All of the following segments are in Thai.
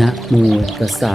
นะโมตัสสะ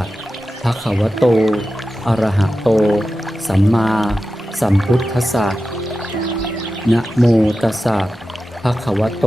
ภะคะวะโต อะระหะโต สัมมาสัมพุทธัสสะนะโมตัสสะภะคะวะโต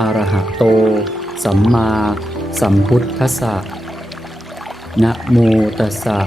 อะระหะโต สัมมาสัมพุทธัสสะนะโมตัสสะ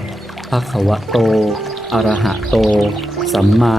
ภะคะวะโต อะระหะโต สัมมา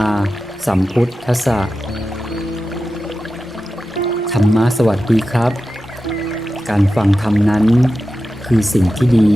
สัมพุทธัสสะธรรมะสวัสดีครับ การฟังธรรมนั้น คือสิ่งที่ดี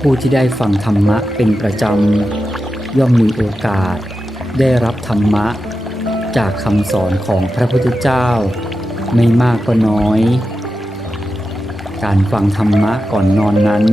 ผู้ที่ได้ฟังธรรมะเป็นประจำ ย่อมมีโอกาส ได้รับธรรมะ จากคำสอนของพระพุทธเจ้า ไม่มากก็น้อย การฟังธรรมะก่อนนอนนั้น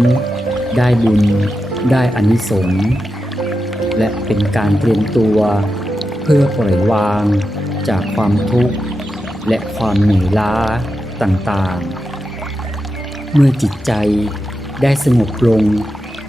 ได้บุญได้อานิสงส์และเป็นการเตรียมตัว เพื่อปล่อยวางจากความทุกข์ และความเหนื่อยล้าต่างๆ เมื่อจิตใจได้สงบลง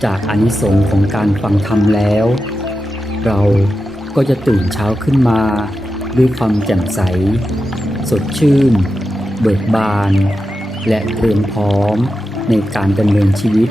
จากอนิสงส์ของการฟังธรรมแล้ว เราก็จะตื่นเช้าขึ้นมาด้วยความแจ่มใส สดชื่น เบิกบาน และเตรียมพร้อมในการดำเนินชีวิต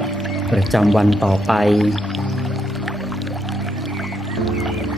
ประจำวันต่อไป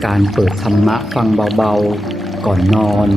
การเปิดธรรมะฟังเบาๆ ก่อนนอน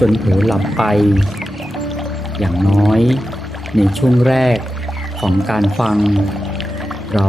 จนเผลอหลับไป อย่างน้อย ในช่วงแรกของการฟัง เรา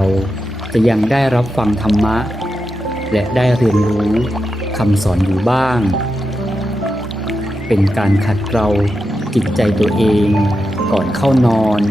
จะยังได้รับฟังธรรมะ และได้เรียนรู้คำสอนอยู่บ้าง เป็นการขัดเกลาจิตใจตัวเองก่อนเข้านอน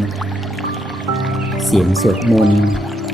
เสียงสวดมนต์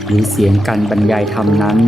หรือเสียงการบรรยายธรรมนั้น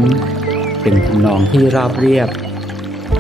เป็นทำนองที่ราบเรียบ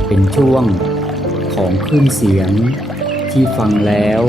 เป็นช่วงของคลื่นเสียงที่ฟังแล้ว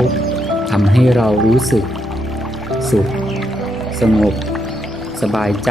ทำให้เรารู้สึก สุข สงบ สบายใจ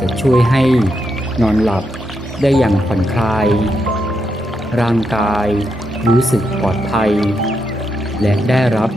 จะช่วยให้นอนหลับได้อย่างผ่อนคลาย ร่างกายรู้สึกปลอดภัย และได้รับ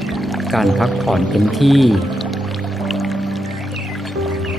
การพักผ่อนเต็มที่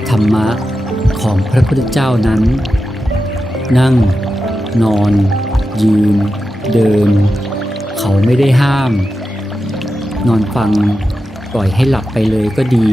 ธรรมะของพระพุทธเจ้านั้น นั่ง นอน ยืน เดิน เขาไม่ได้ห้าม นอนฟัง ปล่อยให้หลับไปเลยก็ดี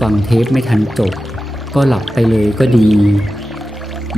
ฟังเทปไม่ทันจบ ก็หลับไปเลยก็ดี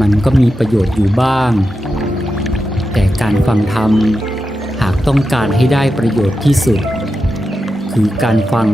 มันก็มีประโยชน์อยู่บ้าง แต่การฟังธรรมหากต้องการให้ได้ประโยชน์ที่สุด คือการฟัง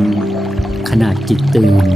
ขนาดจิตตื่น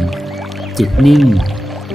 จิตนิ่ง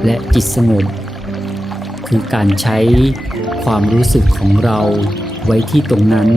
และจิตสงบ คือการใช้ความรู้สึกของเราไว้ที่ตรงนั้น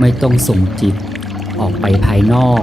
ไม่ต้องส่งจิต ออกไปภายนอก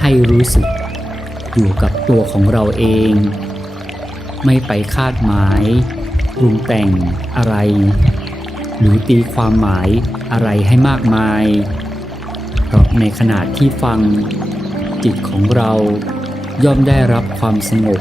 ให้รู้สึกอยู่กับตัวของเราเอง ไม่ไปคาดหมายปรุงแต่งอะไร หรือตีความหมายอะไรให้มากมาย เพราะในขณะที่ฟัง จิตของเราย่อมได้รับความสงบ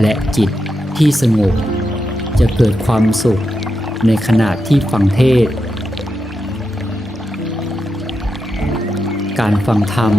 และจิตที่สงบ จะเกิดความสุขในขณะที่ฟังเทศ การฟังธรรม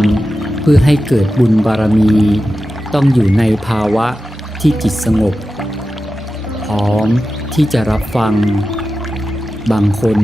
เพื่อให้เกิดบุญบารมี ต้องอยู่ในภาวะที่จิตสงบ พร้อมที่จะรับฟัง บางคน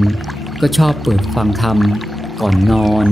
ก็ชอบเปิดฟังธรรมก่อนนอน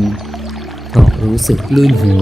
เพราะรู้สึกลื่นหู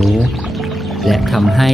และทำให้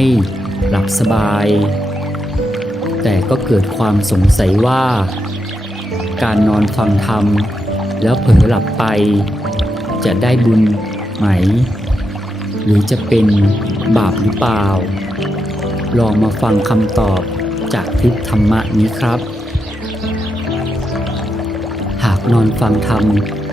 หลับสบาย แต่ก็เกิดความสงสัยว่า การนอนฟังธรรมแล้วเผลอหลับไป จะได้บุญ ไหม หรือจะเป็นบาปหรือเปล่า ลองมาฟังคำตอบจากคลิปธรรมะนี้ครับ หากนอนฟังธรรม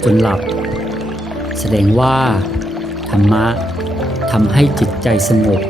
จนหลับ แสดงว่า ธรรมะทำให้จิตใจสงบ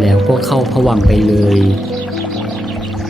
แล้วก็เข้าผวังไปเลย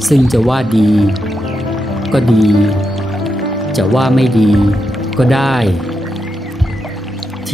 ซึ่งจะว่าดี ก็ดี จะว่าไม่ดีก็ได้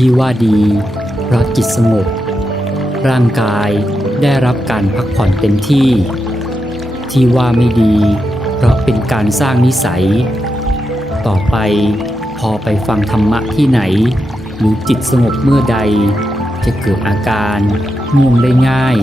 ที่ว่าดีเพราะจิตสงบร่างกายได้รับการพักผ่อนเต็มที่ ที่ว่าไม่ดี เพราะเป็นการสร้างนิสัย ต่อไปพอไปฟังธรรมะที่ไหน หรือจิตสงบเมื่อใด จะเกิดอาการง่วงได้ง่าย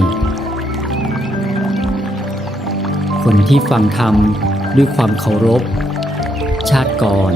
คนที่ฟังธรรมด้วยความเคารพ ชาติก่อน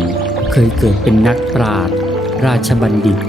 เคยเกิดเป็นนักปราชญ์ราชบัณฑิต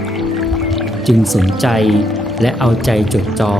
จึงสนใจและเอาใจจดจ่อ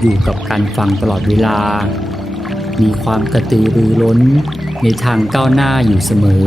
อยู่กับการฟังตลอดเวลา มีความกระตือรือร้นในทางก้าวหน้าอยู่เสมอ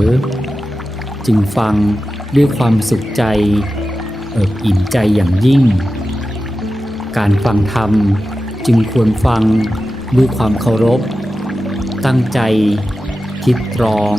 จึงฟังด้วยความสุขใจเอิบอิ่มใจอย่างยิ่ง การฟังธรรมจึงควรฟังด้วยความเคารพ ตั้งใจ คิดตรอง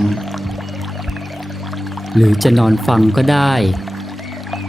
หรือจะนอนฟังก็ได้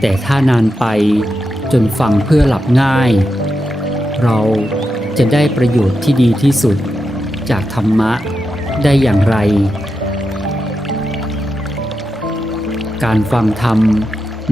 แต่ถ้านานไปจนฟังเพื่อหลับง่าย เราจะได้ประโยชน์ที่ดีที่สุด จากธรรมะได้อย่างไร การฟังธรรม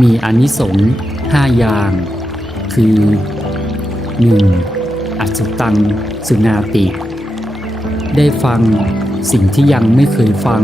มีอนิสงส์ห้าอย่าง คือ 1. อัจจุตังสุนาติ ได้ฟังสิ่งที่ยังไม่เคยฟัง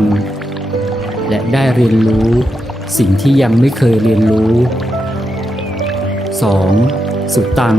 และได้เรียนรู้ สิ่งที่ยังไม่เคยเรียนรู้ 2. สุตัง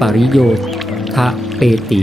ปริโยทะเปติ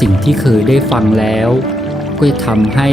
สิ่งที่เคยได้ฟังแล้ว ก็จะทำให้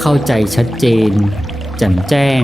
เข้าใจชัดเจนแจ่มแจ้ง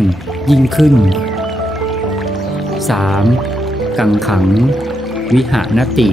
ยิ่งขึ้น 3. กังขัง วิหานติ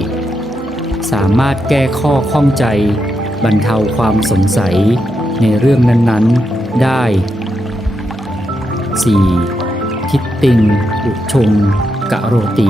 สามารถแก้ข้อข้องใจ บรรเทาความสงสัยในเรื่องนั้น ๆ ได้ 4. ทิตติงอุชงกะโรติ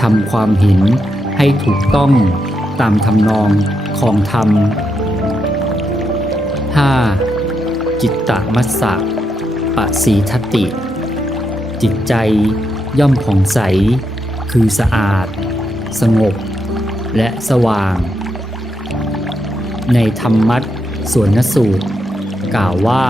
ทำความเห็นให้ถูกต้องตามทำนองของธรรม 5. จิตตมัสสะปะสีทติ จิตใจย่อมผ่องใส คือสะอาด สงบ และสว่าง ในธรรมัตสวนสูตร กล่าวว่า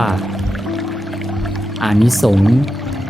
อานิสงส์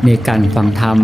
ในการฟังธรรม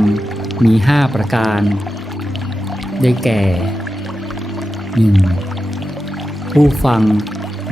มีห้าประการ ได้แก่ 1. ผู้ฟัง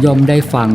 ย่อมได้ฟัง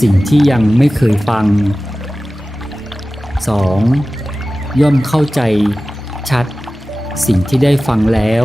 สิ่งที่ยังไม่เคยฟัง 2. ย่อมเข้าใจชัด สิ่งที่ได้ฟังแล้ว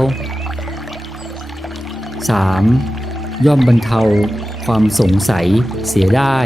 3. ย่อมบรรเทาความสงสัยเสียได้ 4.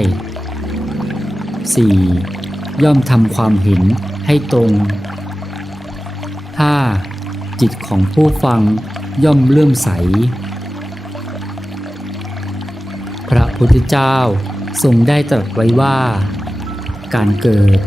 ย่อมทำความเห็นให้ตรง 5. จิตของผู้ฟังย่อมเลื่อมใส พระพุทธเจ้าทรงได้ตรัสไว้ว่า การเกิด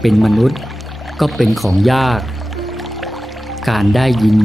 เป็นมนุษย์ก็เป็นของยาก การได้ยิน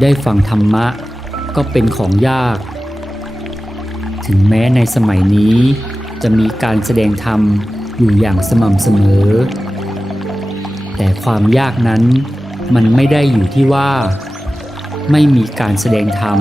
ได้ฟังธรรมะก็เป็นของยาก ถึงแม้ในสมัยนี้จะมีการแสดงธรรม อยู่อย่างสม่ำเสมอ แต่ความยากนั้นมันไม่ได้อยู่ที่ว่า ไม่มีการแสดงธรรม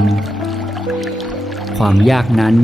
ความยากนั้น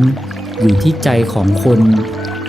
อยู่ที่ใจของคน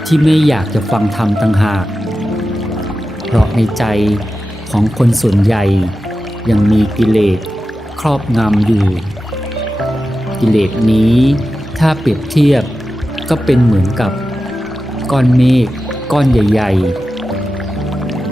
ที่ไม่อยากจะฟังธรรมต่างหาก เพราะในใจของคนส่วนใหญ่ ยังมีกิเลสครอบงำอยู่ กิเลสนี้ถ้าเปรียบเทียบก็เป็นเหมือนกับก้อนเมฆ ก้อนใหญ่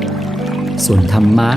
ๆ ส่วนธรรมะ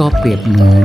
ก็เปรียบเหมือน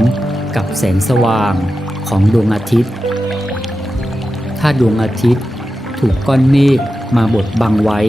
กับแสงสว่างของดวงอาทิตย์ ถ้าดวงอาทิตย์ถูกก้อนเมฆมาบดบังไว้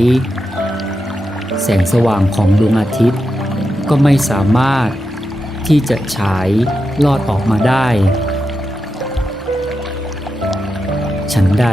แสงสว่างของดวงอาทิตย์ ก็ไม่สามารถที่จะฉายลอดออกมาได้ ฉันใด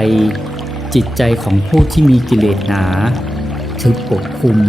จิตใจของผู้ที่มีกิเลสหนา ทึบปกคลุม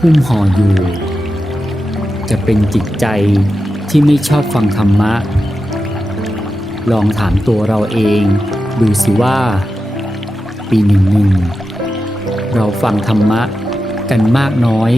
หุ้มห่ออยู่ จะเป็นจิตใจที่ไม่ชอบฟังธรรมะ ลองถามตัวเราเองดูสิว่า ปีหนึ่งหนึ่งเราฟังธรรมะกันมากน้อย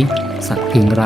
สักเพียงไร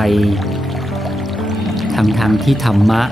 ทั้งทางที่ธรรมะ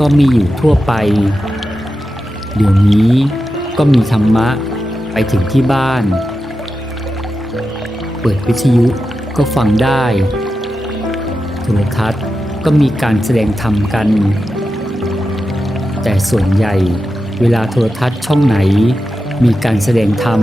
ก็มีอยู่ทั่วไป เดี๋ยวนี้ก็มีธรรมะไปถึงที่บ้าน เปิดวิทยุก็ฟังได้โทรทัศน์ก็มีการแสดงธรรมกัน แต่ส่วนใหญ่เวลาโทรทัศน์ช่องไหน มีการแสดงธรรม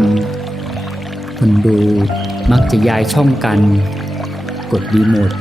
คนดูมักจะย้ายช่องกัน กดรีโมท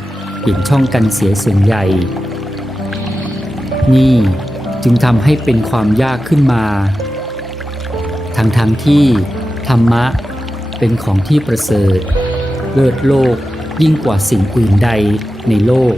เปลี่ยนช่องกันเสียส่วนใหญ่ นี่จึงทำให้เป็นความยากขึ้นมา ทั้งทงๆที่ธรรมะเป็นของที่ประเสริฐ เลิศโลกยิ่งกว่าสิ่งอื่นใดในโลก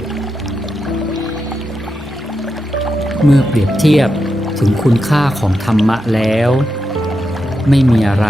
เมื่อเปรียบเทียบถึงคุณค่าของธรรมะแล้ว ไม่มีอะไร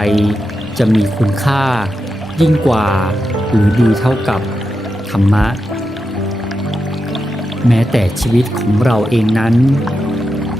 จะมีคุณค่ายิ่งกว่าหรือดีเท่ากับธรรมะ แม้แต่ชีวิตของเราเองนั้น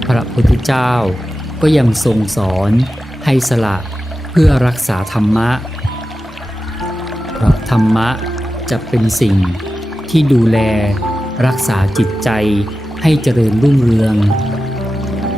พระพุทธเจ้าก็ยังทรงสอนให้สละเพื่อรักษาธรรมะ ราะธรรมะจะเป็นสิ่งที่ดูแลรักษาจิตใจให้เจริญรุ่งเรือง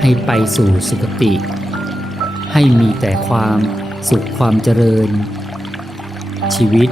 ให้ไปสู่สุคติ ให้มีแต่ความสุขความเจริญ ชีวิต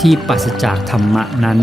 ที่ปราศจากธรรมะนั้น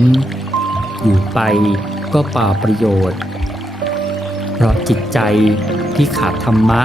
อยู่ไปก็เปล่าประโยชน์ เพราะจิตใจที่ขาดธรรมะ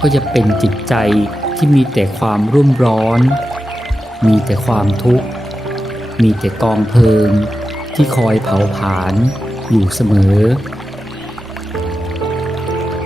ก็จะเป็นจิตใจที่มีแต่ความรุ่มร้อน มีแต่ความทุกข์ มีแต่กองเพลิง ที่คอยเผาผลาญอยู่เสมอ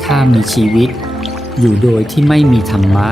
ถ้ามีชีวิตอยู่โดยที่ไม่มีธรรมะ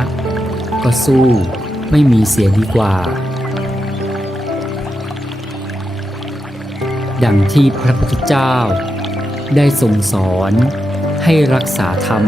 ก็สู้ไม่มีเสียดีกว่า ดังที่พระพุทธเจ้า ได้ทรงสอนให้รักษาธรรม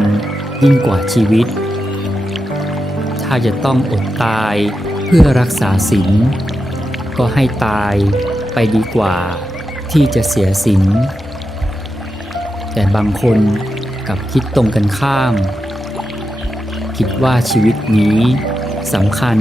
ยิ่งกว่าชีวิต ถ้าจะต้องอดตาย พื่อรักษาศีลก็ให้ตายไปดีกว่าที่จะเสียศีลแต่บางคนกับคิดตรงกันข้าม คิดว่าชีวิตนี้สำคัญ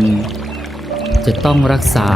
จะต้องรักษา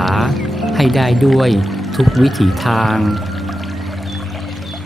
ให้ได้ด้วยทุกวิถีทาง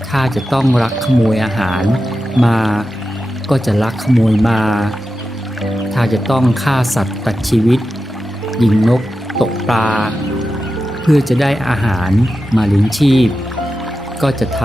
ถ้าจะต้องรักขโมยอาหารมาก็จะลักขโมยมา ถ้าจะต้องฆ่าสัตว์ตัดชีวิต ยิงนก ตกปลา เพื่อจะได้อาหารมาเลี้ยงชีพ ก็จะท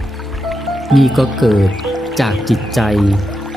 ำนี่ก็เกิดจากจิตใจ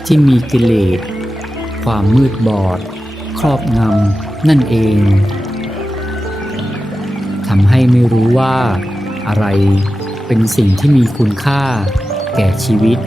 ที่มีกิเลสความมืดบอด ครอบงำนั่นเองทำให้ไม่รู้ว่าอะไรเป็นสิ่งที่มีคุณค่าแก่ชีวิต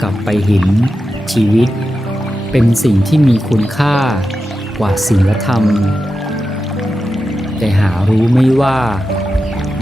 กลับไปเห็นชีวิตเป็นสิ่งที่มีคุณค่า กว่าศีลธรรม แต่หารู้ไม่ว่า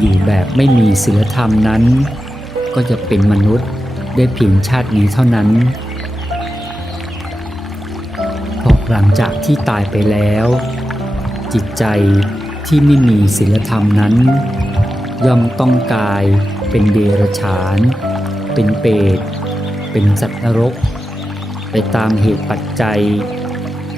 อยู่แบบไม่มีศีลธรรมนั้น ก็จะเป็นมนุษย์ได้เพียงชาตินี้เท่านั้นพราะหลังจากที่ตายไปแล้ว จิตใจที่ไม่มีศีลธรรมนั้น ย่อมต้องกลายเป็นเดรัจฉาน เป็นเปรตเป็นสัตว์นรก ไปตามเหตุปัจจัย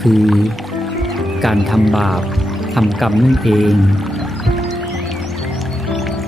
คือ การทำบาปทำกรรมนั่นเอง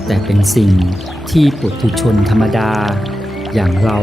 แต่เป็นสิ่งที่ปุถุชนธรรมดา อย่างเรา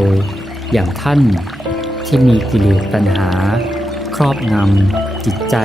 อย่างท่านที่มีกิเลสตัณหา ครอบงำจิตใจ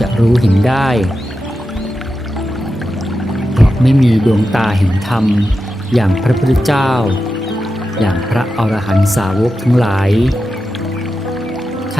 จะรู้เห็นได้เพราะไม่มีดวงตาเห็นธรรม อย่างพระพุทธเจ้า อย่างพระอรหันตสาวกทั้งหลาย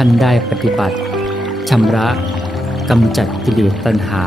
ท่านได้ปฏิบัติชำระกำจัดกิเลสตัณหา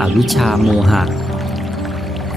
อาวิชชาโมหะ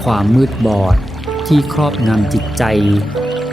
ความมืดบอดที่ครอบงำจิตใจ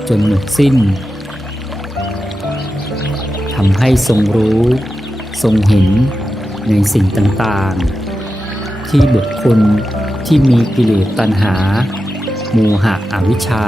จนหมดสิ้นทำให้ทรงรู้ ทรงเห็นในสิ่งต่างๆ ที่บุคคลที่มีกิเลสตัณหา โมหะอวิชชา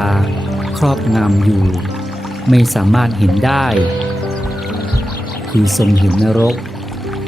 ครอบงำอยู่ ไม่สามารถเห็นได้ คือทรงเห็นนรก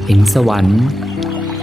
เห็นสวรรค์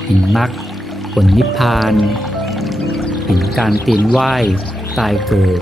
เห็นมรรคผลนิพพาน เห็นการเตียนไหวตายเกิด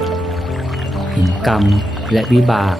เห็นกรรมและวิบาก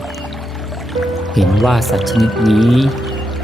เห็นว่าสัตว์ชนิดนี้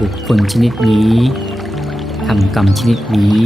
บุคคลชนิดนี้ทำกรรมชนิดนี้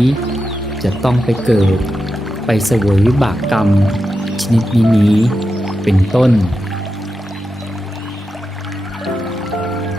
จะต้องไปเกิด ไปเสวยวิบากกรรม ชนิดนี้นี้เป็นต้น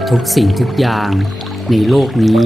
ทุกสิ่งทุกอย่างในโลกนี้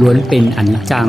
ล้วนเป็นอนิจจัง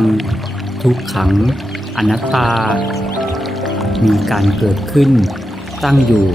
ทุกขัง อนัตตา มีการเกิดขึ้น ตั้งอยู่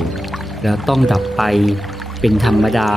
แล้วต้องดับไปเป็นธรรมดา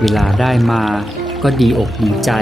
เวลาได้มาก็ดีอกดีใจ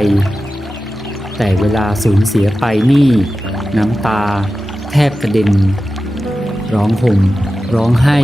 แต่เวลาสูญเสียไปนี่ น้ำตา แทบกระเด็น ร้องห่มร้องไห้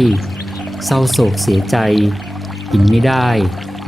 เศร้าโศกเสียใจ กินไม่ได้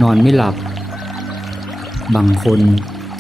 นอนไม่หลับ บางคน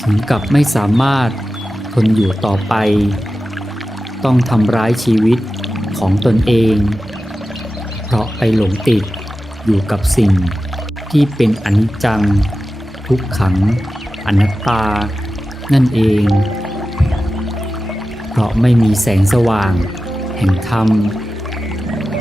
ถึงกับไม่สามารถทนอยู่ต่อไป ต้องทำร้ายชีวิตของตนเอง เพราะไปหลงติดอยู่กับสิ่งที่เป็นอนิจจัง ทุกขัง อนัตตา นั่นเอง เพราะไม่มีแสงสว่าง แห่งธรรม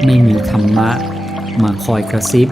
ไม่มีธรรมะมาคอยกระซิบ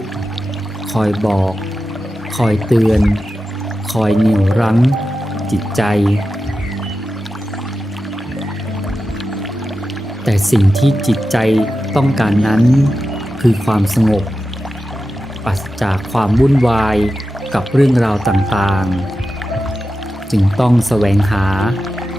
อยบอก คอยเตือน คอยเหนี่ยวรั้ง จิตใจ แต่สิ่งที่จิตใจต้องการนั้น คือความสงบปราศจากความวุ่นวายกับเรื่องราวต่างๆ จึงต้องแสวงหา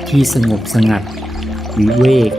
ที่สงบสงัด วิเวก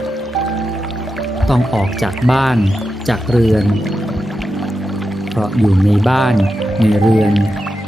ต้องออกจากบ้านจากเรือน เพราะอยู่ในบ้าน ในเรือน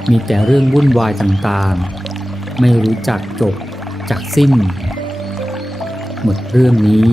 มีแต่เรื่องวุ่นวายต่างๆ ไม่รู้จักจบจากสิ้น หมดเรื่องนี้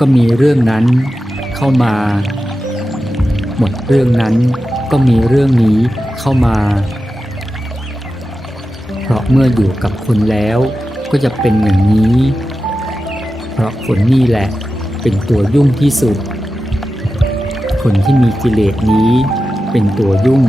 ก็มีเรื่องนั้นเข้ามา หมดเรื่องนั้นก็มีเรื่องนี้เข้ามา เพราะเมื่ออยู่กับคนแล้วก็จะเป็นอย่างนี้ เพราะคนนี่แหละเป็นตัวยุ่งที่สุด คนที่มีกิเลสนี้ เป็นตัวยุ่ง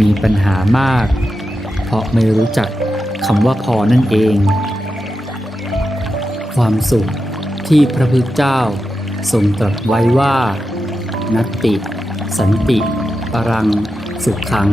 มีปัญหามาก เพราะไม่รู้จักคำว่าพอนั่นเอง ความสุขที่พระพุทธเจ้าทรงตรัสไว้ว่า นัตติ สันติ ปรัง สุขขัง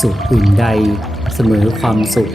สุขอื่นใดเสมอความสุข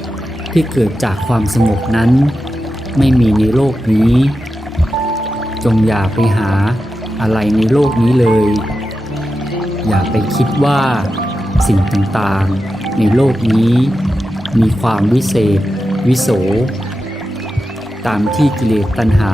ที่เกิดจากความสงบนั้น ไม่มีในโลกนี้ จงอย่าไปหาอะไรในโลกนี้เลย อย่าไปคิดว่า สิ่งต่างๆ ในโลกนี้ มีความวิเศษ วิโส ตามที่กิเลสตัณหา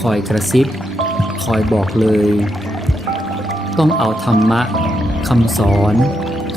คอยกระซิบ คอยบอกเลย ต้องเอาธรรมะคำสอน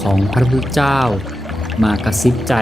ของพระพุทธเจ้ามากระซิบใจ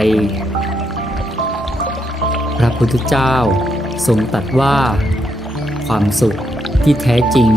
พระพุทธเจ้าทรงตรัสว่า ความสุขที่แท้จริง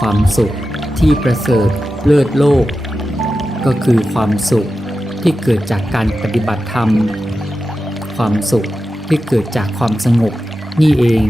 ความสุข ที่ประเสริฐเลิศโลก ก็คือความสุขที่เกิดจากการปฏิบัติธรรม ความสุขที่เกิดจากความสงบนี่เอง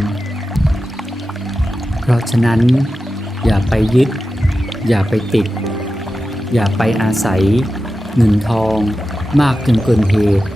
เพราะฉะนั้น อย่าไปยึด อย่าไปติด อย่าไปอาศัย เงินทองมากจนเกินเหตุ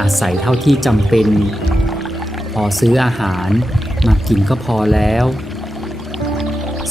อาศัยเท่าที่จำเป็น พอซื้ออาหารมากินก็พอแล้ว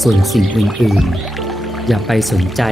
ส่วนสิ่งอื่นๆ อย่าไปสนใจ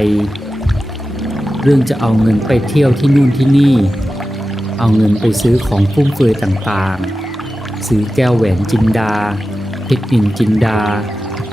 เรื่องจะเอาเงินไปเที่ยวที่นู่นที่นี่ เอาเงินไปซื้อของฟุ่มเฟือยต่างๆ ซื้อแก้วแหวนจินดาเพชรนินจินดา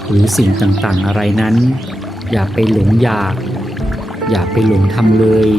หรือสิ่งต่างๆอะไรนั้น อย่าไปหลงอยาก อย่าไปหลงทำเลย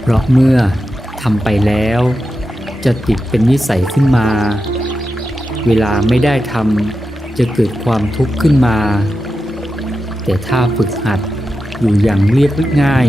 เพราะเมื่อทำไปแล้ว จะติดเป็นนิสัยขึ้นมา เวลาไม่ได้ทำ จะเกิดความทุกข์ขึ้นมา แต่ถ้าฝึกหัดอยู่อย่างเรียบง่าย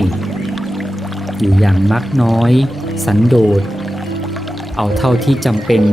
อยู่อย่างมักน้อย สันโดษ เอาเท่าที่จำเป็น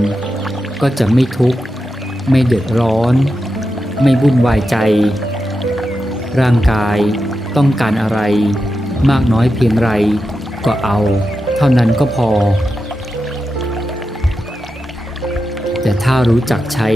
ก็จะไม่ทุกข์ ไม่เดือดร้อน ไม่วุ่นวายใจ ร่างกายต้องการอะไร มากน้อยเพียงไร ก็เอา เท่านั้นก็พอ แต่ถ้ารู้จักใช้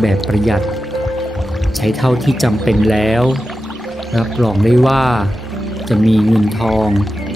แบบประหยัด ใช้เท่าที่จำเป็นแล้ว รับรองได้ว่า จะมีเงินทอง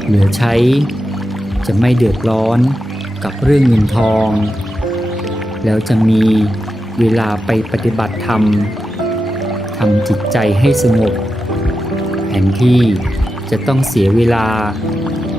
เหลือใช้ จะไม่เดือดร้อนกับเรื่องเงินทอง แล้วจะมีเวลาไปปฏิบัติธรรมทำจิตใจให้สงบแทนที่จะต้องเสียเวลา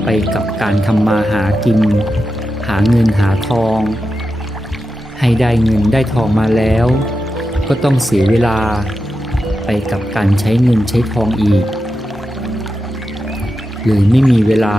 ไปกับการทำมาหากิน หาเงินหาทอง ให้ได้เงินได้ทองมาแล้ว ก็ต้องเสียเวลา ไปกับการใช้เงินใช้ทองอีก หรือไม่มีเวลา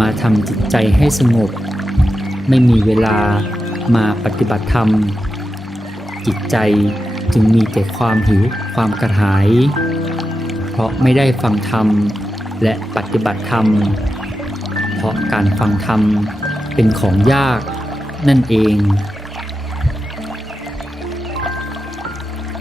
มาทำจิตใจให้สงบ ไม่มีเวลามาปฏิบัติธรรม จิตใจจึงมีแต่ความหิวความกระหาย เพราะไม่ได้ฟังธรรมและปฏิบัติธรรม เพราะการฟังธรรมเป็นของยากนั่นเอง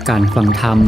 การฟังธรรม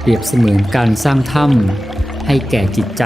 เปรียบเสมือนการสร้างถ้ำให้แก่จิตใจ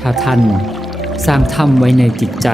ถ้าท่านสร้างถ้ำไว้ในจิตใจ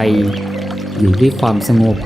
อยู่ด้วยความสงบ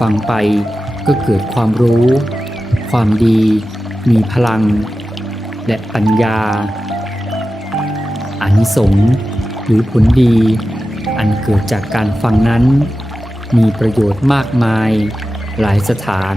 ฟังไปก็เกิดความรู้ ความดี มีพลัง และปัญญาอานิสงส์หรือผลดี อันเกิดจากการฟังนั้น มีประโยชน์มากมาย หลายสถาน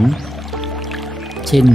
เช่น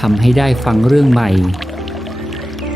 ทำให้ได้ฟังเรื่องใหม่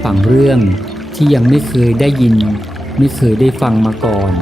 ฟังเรื่องที่ยังไม่เคยได้ยิน ไม่เคยได้ฟังมาก่อน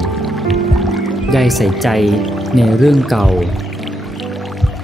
ได้ใส่ใจในเรื่องเก่า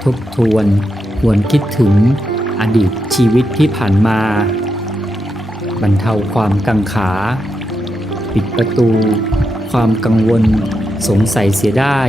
ทบทวนหวนคิดถึงอดีตชีวิตที่ผ่านมา บรรเทาความกังขา ปิดประตู ความกังวลสงสัยเสียได้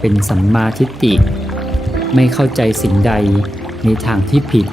เป็นสัมมาทิฏฐิ ไม่เข้าใจสิ่งใดในทางที่ผิด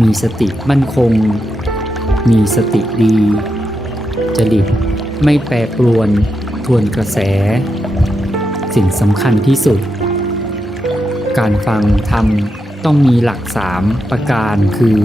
มีสติมั่นคง มีสติดี จริตไม่แปรปรวนทวนกระแส สิ่งสำคัญที่สุด การฟังธรรมต้องมีหลักสามประการคือ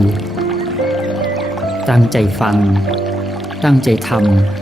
ตั้งใจฟัง ตั้งใจท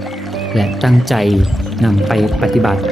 ำและตั้งใจนำไปปฏิบัติ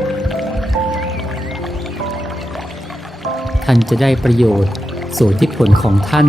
ท่านจะได้ประโยชน์ส่วนที่ผลของท่าน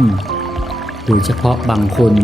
โดยเฉพาะบางคน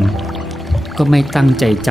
ก็ไม่ตั้งใจจ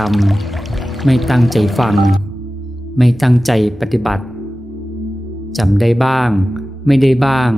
ำไม่ตั้งใจฟัง ไม่ตั้งใจปฏิบัติจำได้บ้าง ไม่ได้บ้าง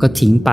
ก็ทิ้งไป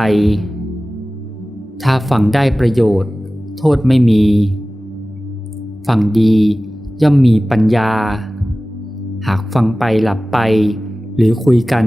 ถ้าฟังได้ประโยชน์ โทษไม่มี ฟังดีย่อมมีปัญญา หากฟังไปหลับไป หรือคุยกัน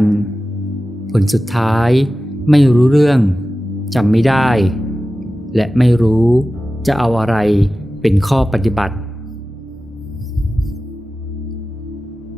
ผลสุดท้าย ไม่รู้เรื่องจำไม่ได้ และไม่รู้จะเอาอะไรเป็นข้อปฏิบัติ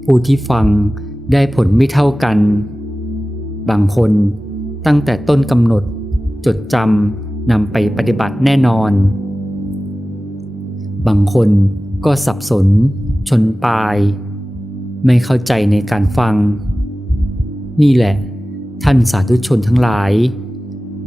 ผู้ที่ฟังได้ผลไม่เท่ากัน บางคนตั้งแต่ต้นกำหนดจดจำนำไปปฏิบัติแน่นอน บางคนก็สับสน ชนปลาย ไม่เข้าใจในการฟัง นี่แหละ ท่านสาธุชนทั้งหลาย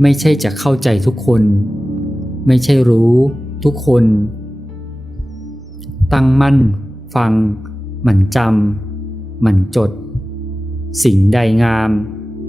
ไม่ใช่จะเข้าใจทุกคน ไม่ใช่รู้ทุกคน ตั้งมั่น ฟัง หมั่นจำหมั่นจด สิ่งใดงาม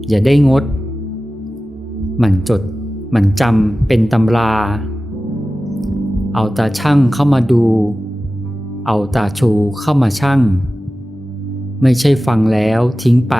อย่าได้งด หมั่นจด หมั่นจำเป็นตำรา เอาตาช่างเข้ามาดู เอาตาชูเข้ามาช่าง ไม่ใช่ฟังแล้วทิ้งไป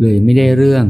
เลยไม่ได้เรื่อง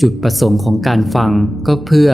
จุดประสงค์ของการฟังก็เพื่อ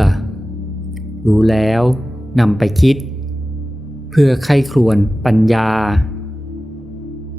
รู้แล้วนำไปคิด เพื่อไข้ครวนปัญญา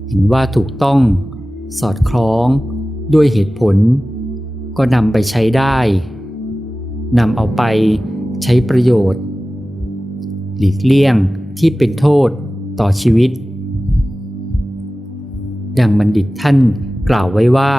เห็นว่าถูกต้องสอดคล้องด้วยเหตุผล ก็นำไปใช้ได้นำเอาไปใช้ประโยชน์ หลีกเลี่ยงที่เป็นโทษต่อชีวิต ดังบัณฑิตท่านกล่าวไว้ว่า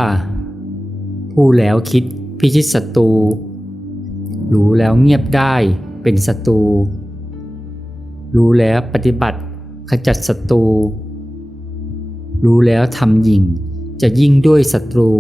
ผู้แล้วคิดพิชิตศัตรูรู้แล้วเงียบได้เป็นศัตรูรู้แล้วปฏิบัติขจัดศัตรูรู้แล้วทำยิ่งจะยิ่งด้วยศัตรู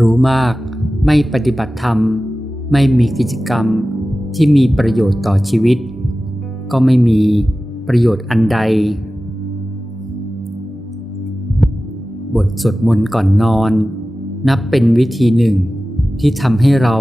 รู้มากไม่ปฏิบัติธรรม ไม่มีกิจกรรมที่มีประโยชน์ต่อชีวิต ก็ไม่มีประโยชน์อันใด บทสวดมนต์ก่อนนอน นับเป็นวิธีหนึ่ง ที่ทำให้เรา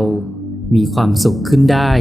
มีความสุขขึ้นได้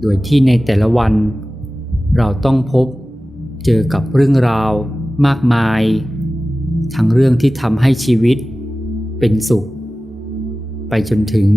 โดยที่ในแต่ละวัน เราต้องพบเจอกับเรื่องราวมากมาย ทั้งเรื่องที่ทำให้ชีวิตเป็นสุข ไปจนถึง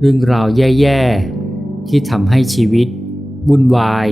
เรื่องราวแย่ๆ ที่ทำให้ชีวิตวุ่นวาย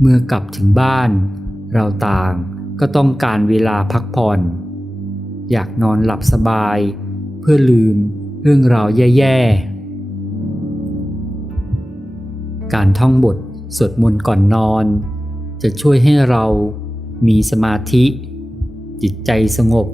เมื่อกลับถึงบ้านเราต่าง ก็ต้องการเวลาพักผ่อน อยากนอนหลับสบาย เพื่อลืมเรื่องราวแย่ๆ การท่องบทสวดมนต์ก่อนนอน จะช่วยให้เรามีสมาธิ จิตใจสงบ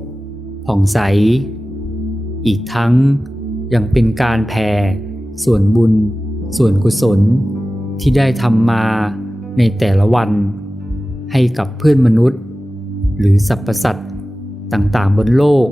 ผ่องใส อีกทั้งยังเป็นการแผ่ส่วนบุญ ส่วนกุศลที่ได้ทำมาในแต่ละวันให้กับเพื่อนมนุษย์ หรือสรรพสัตว์ต่างๆบนโลก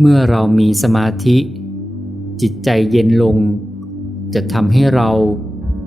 เมื่อเรามีสมาธิ จิตใจเย็นลง จะทำให้เรา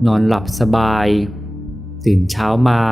นอนหลับสบาย ตื่นเช้ามา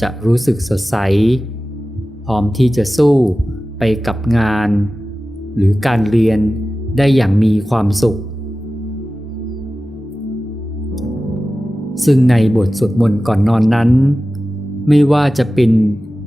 จะรู้สึกสดใสผ่ร้อมที่จะสู้ไปกับงาน หรือการเรียนได้อย่างมีความสุข ซึ่งในบทสวดมนต์ก่อนนอนนั้น ไม่ว่าจะเป็น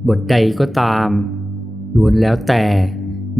บทใดก็ตามล้วนแล้วแต่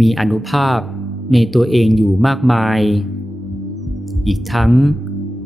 มีอนุภาพในตัวเองอยู่มากมาย อีกทั้ง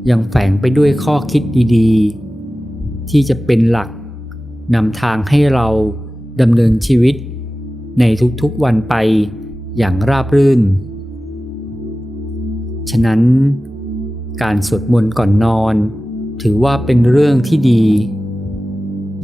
ยังแฝงไปด้วยข้อคิดดีๆ ที่จะเป็นหลักนำทางให้เราดำเนินชีวิต ในทุกๆวันไปอย่างราบรื่น ฉะนั้นการสวดมนต์ก่อนนอน ถือว่าเป็นเรื่องที่ดี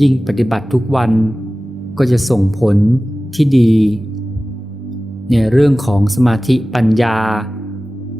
ยิ่งปฏิบัติทุกวัน ก็จะส่งผลที่ดี ในเรื่องของสมาธิปัญญา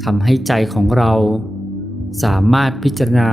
ทำให้ใจของเรา สามารถพิจารณา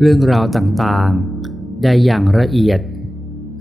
เรื่องราวต่างๆ ได้อย่างละเอียด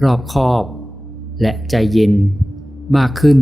รอบคอบ และใจเย็นมากขึ้น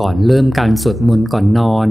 ก่อนเริ่มการสวดมนต์ก่อนนอน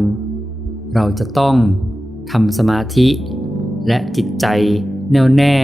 เราจะต้องทำสมาธิ และจิตใจแน่วแน่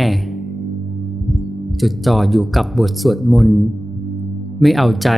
จุดจ่ออยู่กับบทสวดมนต์ไม่เอาใจ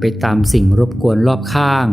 ไปตามสิ่งรบกวนรอบข้าง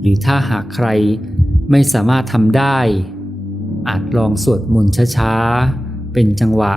หรือถ้าหากใครไม่สามารถทำได้ อาจลองสวดมนต์ช้าๆ เป็นจังหวะ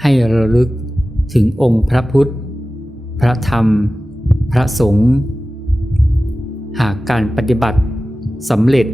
ให้ระลึกถึงองค์พระพุทธ พระธรรม พระสงฆ์หากการปฏิบัติสำเร็จ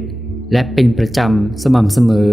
และเป็นประจำสม่ำเสมอ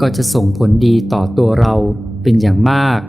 ก็จะส่งผลดีต่อตัวเราเป็นอย่างมาก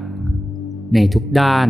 ในทุกด้าน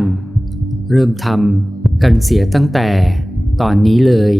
เริ่มทำกันเสียตั้งแต่ตอนนี้เลย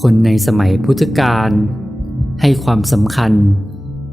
คนในสมัยพุทธกาลให้ความสำคัญ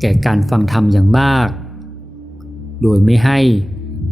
แก่การฟังธรรมอย่างมาก โดยไม่ให้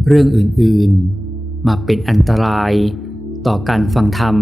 เรื่องอื่นๆ มาเป็นอันตรายต่อการฟังธรรม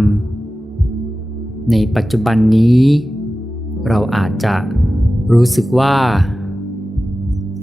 ในปัจจุบันนี้ เราอาจจะรู้สึกว่า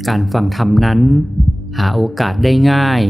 การฟังธรรมนั้น หาโอกาสได้ง่าย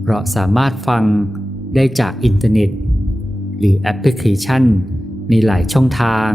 เพราะสามารถฟังได้จากอินเทอร์เน็ต หรือแอปพลิเคชันในหลายช่องทาง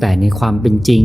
แต่ในความเป็นจริง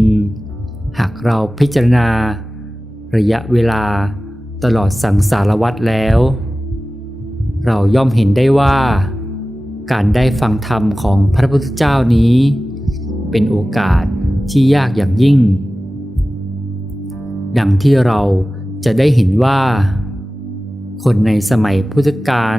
หากเราพิจารณา ระยะเวลาตลอดสังสารวัตรแล้ว เราย่อมเห็นได้ว่า การได้ฟังธรรมของพระพุทธเจ้านี้ เป็นโอกาสที่ยากอย่างยิ่ง ดังที่เราจะได้เห็นว่า คนในสมัยพุทธกาล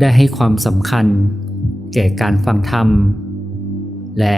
ได้ให้ความสำคัญแก่การฟังธรรม และ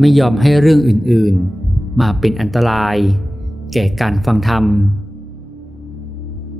ไม่ยอมให้เรื่องอื่นๆ มาเป็นอันตราย แก่การฟังธรรม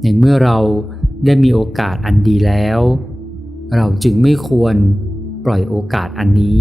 ในเมื่อเราได้มีโอกาสอันดีแล้ว เราจึงไม่ควรปล่อยโอกาสอันนี้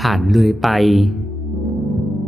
ผ่านเลยไป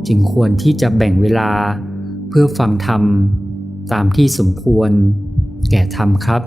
จึงควรที่จะแบ่งเวลาเพื่อฟังธรรมตามที่สมควร แก่ธรรมครับ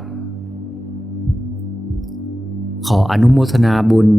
ขออนุโมทนาบุญ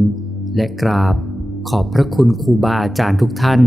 และกราบขอบพระคุณครูบาอาจารย์ทุกท่าน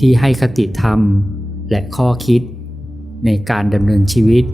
ที่ให้คติธรรมและข้อคิดในการดำเนินชีวิต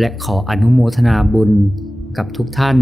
และขออนุโมทนาบุญกับทุกท่าน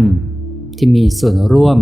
ที่มีส่วนร่วม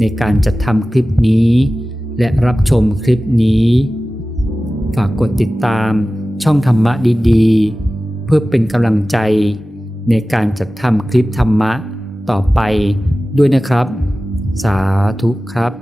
ในการจัดทำคลิปนี้ และรับชมคลิปนี้ ฝากกดติดตามช่องธรรมะดีๆ เพื่อเป็นกำลังใจในการจัดทำคลิปธรรมะต่อไปด้วยนะครับ สาธุครับ